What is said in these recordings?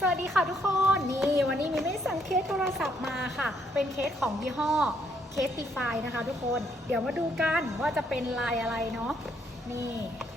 สวัสดีค่ะทุกคนนี่วันนี้มีไม่สั่งเคสโทรศัพท์มาค่ะ เป็นเคสของยี่ห้อเคสติฟายนะคะ ทุกคนเดี๋ยวมาดูกันว่าจะเป็นลายอะไรเนาะนี่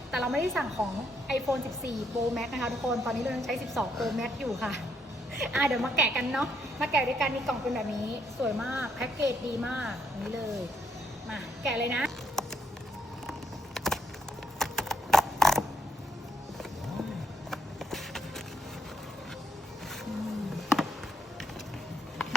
แต่เราไม่ได้สั่งของ iPhone 14 Pro Max นะคะ ทุกคนตอนนี้เรายังใช้ 12 Pro Max อยู่ค่ะอะเดี๋ยวมาแกะกันเนาะมาแกะด้วยกันนี่กล่องเป็นแบบนี้ สวยมากแพ็กเกจดีมากนี้เลยมาแกะเลยนะ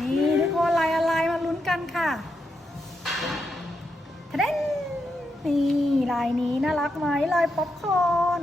นี่ทุกคนลายอะไรมาลุ้นกันค่ะทะเด้นนี่ลายนี้น่ารักไหมลายป๊อปคอร์น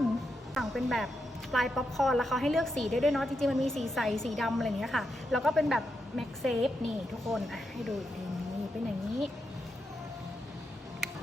สั่งเป็นแบบลายป๊อปคอร์นแล้วเขาให้เลือกสีได้ด้วยเนาะจริงๆมันมีสีใสสีดำอะไรอย่างเงี้ยค่ะ แล้วก็เป็นแบบแม็กเซฟนี่ทุกคนอะให้ดูอีกทีนี่เป็นอย่างนี้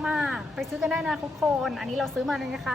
มากไปซื้อกันได้นะทุกคน อันนี้เราซื้อมาเลยนะคะ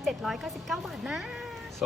1,799 บาทนะ